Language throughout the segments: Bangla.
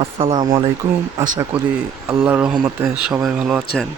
আসসালামু আলাইকুম। আশা করি আল্লাহর রহমতে সবাই ভালো আছেন।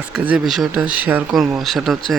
আজকে যে বিষয়টা শেয়ার করব সেটা হচ্ছে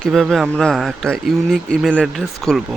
কীভাবে আমরা একটা ইউনিক ইমেল অ্যাড্রেস খুলব।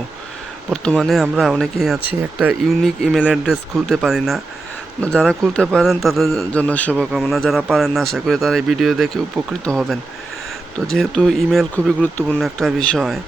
বর্তমানে আমরা অনেকেই আছি একটা ইউনিক ইমেল অ্যাড্রেস খুলতে পারি না। যারা খুলতে পারেন তাদের জন্য শুভকামনা। যারা পারেন না, আশা করি তারা এই ভিডিও দেখে উপকৃত হবেন। তো যেহেতু ইমেল খুবই গুরুত্বপূর্ণ একটা বিষয়,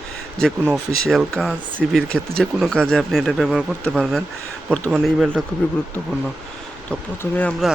যে কোনো অফিসিয়াল কাজ সিভির ক্ষেত্রে যে কোনো কাজে আপনি এটা ব্যবহার করতে পারবেন। বর্তমানে ইমেলটা খুবই গুরুত্বপূর্ণ। তো প্রথমে আমরা,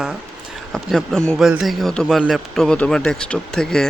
আপনি আপনার মোবাইল থেকে অথবা ল্যাপটপ অথবা ডেস্কটপ থেকে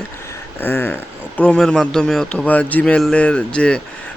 ক্রোমের মাধ্যমে অথবা জিমেলের যে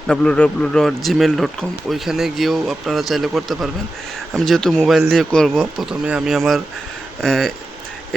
W W dot Gmail dot com ওইখানে গিয়েও আপনারা চাইলে করতে পারবেন। আমি যেহেতু মোবাইল দিয়ে করব, প্রথমে আমি আমার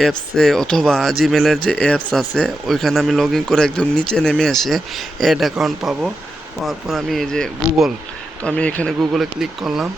অ্যাপসে অথবা জিমেলের যে অ্যাপস আছে, ওইখানে আমি লগ ইন করে একদম নিচে নেমে এসে অ্যাড অ্যাকাউন্ট পাবো। পাওয়ার পর আমি এই যে গুগল তো আমি এখানে গুগলে ক্লিক করলাম।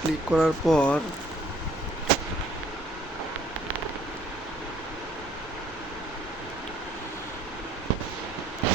ক্লিক করার পর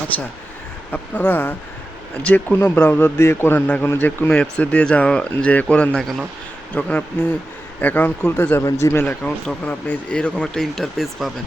আচ্ছা আপনারা যে কোনো ব্রাউজার দিয়ে করেন না কেন, যে কোনো অ্যাপসে দিয়ে যাওয়া, যে করেন না কেন যখন আপনি অ্যাকাউন্ট খুলতে যাবেন জিমেল অ্যাকাউন্ট তখন আপনি এরকম একটা ইন্টারফেস পাবেন।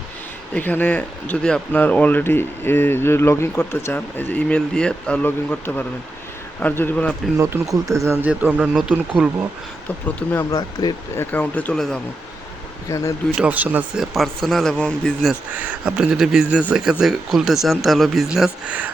এখানে যদি আপনার অলরেডি লগ ইন করতে চান, এই যে ইমেল দিয়ে তার লগ ইন করতে পারবেন। আর যদি বলেন আপনি নতুন খুলতে চান, যেহেতু আমরা নতুন খুলবো, তো প্রথমে আমরা ক্রিয়েট অ্যাকাউন্টে চলে যাব। এখানে দুইটা অপশন আছে পার্সোনাল এবং বিজনেস আপনি যদি বিজনেসের কাছে খুলতে চান, তাহলে বিজনেস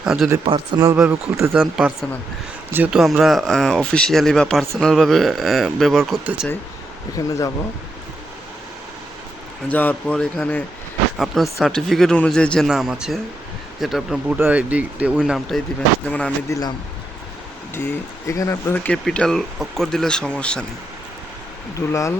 আর যদি পার্সোনালভাবে খুলতে চান পার্সোনাল যেহেতু আমরা অফিসিয়ালি বা পার্সোনালভাবে ব্যবহার করতে চাই, এখানে যাব। যাওয়ার পর এখানে আপনার সার্টিফিকেট অনুযায়ী যে নাম আছে, যেটা আপনার ভোটার আইডি ওই নামটাই দিবেন। যেমন আমি দিলাম দি এখানে আপনারা ক্যাপিটাল অক্ষর দিলে সমস্যা নেই। দুলাল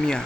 মিয়া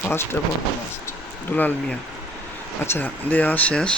ফার্স্ট এবং লাস্ট দুলাল মিয়া। আচ্ছা দেওয়া শেষ।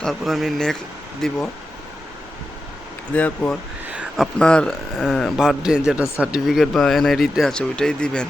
তারপর আমি নেক্সট দিব। দেওয়ার পর আপনার বার্থডে যেটা সার্টিফিকেট বা এনআইডিতে আছে, ওইটাই দিবেন।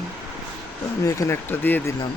তো আমি এখানে একটা দিয়ে দিলাম।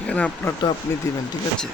এখানে আপনারটা আপনি দিবেন, ঠিক আছে?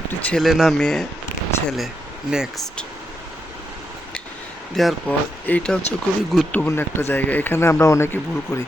আপনি ছেলে না মেয়ে, ছেলে নেক্সট দেওয়ার পর এইটা হচ্ছে খুবই গুরুত্বপূর্ণ একটা জায়গা। এখানে আমরা অনেকে ভুল করি।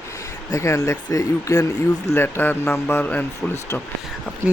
দেখেন, লেখছে you can use letter number and full stop আপনি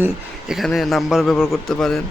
এখানে নাম্বার ব্যবহার করতে পারেন।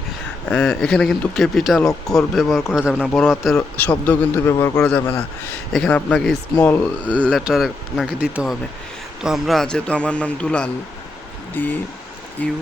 এখানে কিন্তু ক্যাপিটাল অক্ষর ব্যবহার করা যাবে না। বড় হাতের শব্দ কিন্তু ব্যবহার করা যাবে না। এখানে আপনাকে স্মল লেটার আপনাকে দিতে হবে। তো আমরা, যেহেতু আমার নাম Dulal D U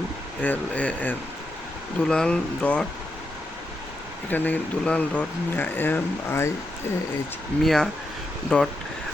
L A L Dulal dot এখানে Dulal dot Mia M I H Mia dot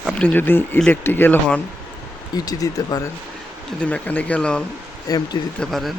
আপনি যদি ইলেকট্রিক্যাল হন ইটি দিতে পারেন। যদি মেকানিক্যাল হন এমটি দিতে পারেন।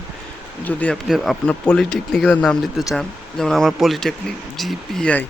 যদি আপনি আপনার পলিটেকনিক্যালের নাম দিতে চান, যেমন আমার polytechnic GPI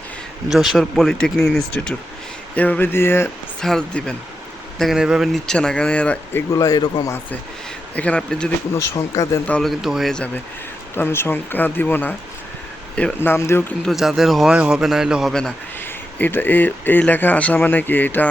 Jessore polytechnic institute এভাবে দিয়ে সার্চ দিবেন। দেখেন এভাবে নিচ্ছে না, কারণ এরা এগুলা এরকম আছে। এখানে আপনি যদি কোনো সংখ্যা দেন, তাহলে কিন্তু হয়ে যাবে। তো আমি সংখ্যা দিব না। নাম দিয়েও কিন্তু যাদের হয়, হবে না এলে হবে না। এটা এই লেখা আসা মানে কি? এটা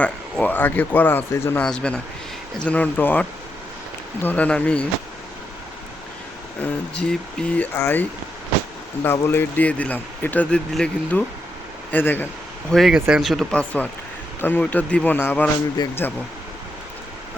আগে করা আছে, এই জন্য আসবে না। এই জন্য ডট ধরেন আমি জিপিআই ডাবল এইট দিয়ে দিলাম। এটা দিয়ে দিলে কিন্তু, এ দেখেন, হয়ে গেছে, এখন শুধু পাসওয়ার্ড তো আমি ওইটা দিব না, আবার আমি ব্যাগ যাব।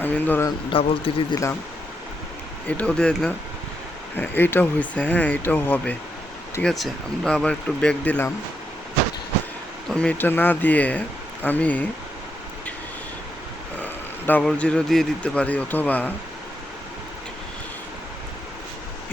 আমি ধরেন ডাবল থ্রি দিলাম। এটাও দিয়ে দিলাম। হ্যাঁ এইটাও হয়েছে হ্যাঁ এটাও হবে। ঠিক আছে, আমরা আবার একটু ব্যাগ দিলাম। তো আমি এটা না দিয়ে আমি ডাবল জিরো দিয়ে দিতে পারি অথবা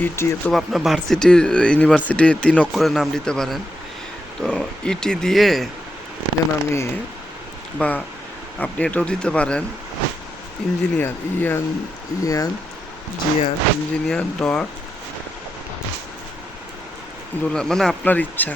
ইটি অথবা আপনার ভার্সিটির ইউনিভার্সিটি তিন অক্ষরের নাম দিতে পারেন। তো ইটি দিয়ে যেন আমি, বা আপনি এটাও দিতে পারেন। ইঞ্জিনিয়ার ইয়ান ইয়ান জিয়ান ইঞ্জিনিয়ার ডট দুলাল মানে আপনার ইচ্ছা।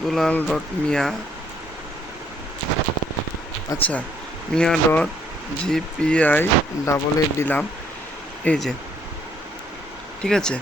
দুলাল ডট মিয়া। আচ্ছা Mia dot GPI double eight দিলাম। এই যে, ঠিক আছে?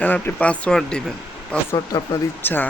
এবার আপনি পাসওয়ার্ড দিবেন। পাসওয়ার্ডটা আপনার ইচ্ছা।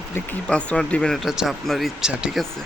আপনি কি পাসওয়ার্ড দিবেন এটা হচ্ছে আপনার ইচ্ছা, ঠিক আছে?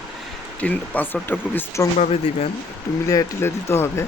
পাসওয়ার্ডটা খুব স্ট্রংভাবে দিবেন। একটু মিলিয়ে টিলে দিতে হবে।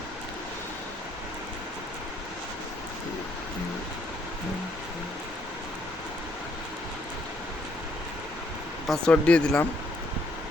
পাসওয়ার্ড দিয়ে দিলাম।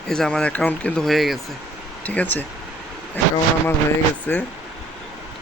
এই যে আমার অ্যাকাউন্ট কিন্তু হয়ে গেছে, ঠিক আছে? অ্যাকাউন্ট আমার হয়ে গেছে।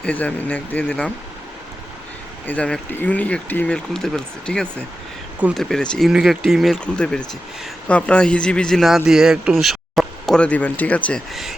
এই যে আমি নেক দিয়ে দিলাম। এই যে আমি একটি ইউনিক একটি ইমেল খুলতে পেরেছি, ঠিক আছে? খুলতে পেরেছি ইউনিক একটি ইমেল খুলতে পেরেছি। তো আপনারা হিজিবিজি না দিয়ে একদম করে দিবেন, ঠিক আছে?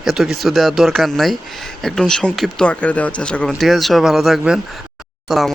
এত কিছু দেওয়ার দরকার নাই। একদম সংক্ষিপ্ত আকারে দেওয়ার চেষ্টা করবেন, ঠিক আছে? সবাই ভালো থাকবেন। সালাম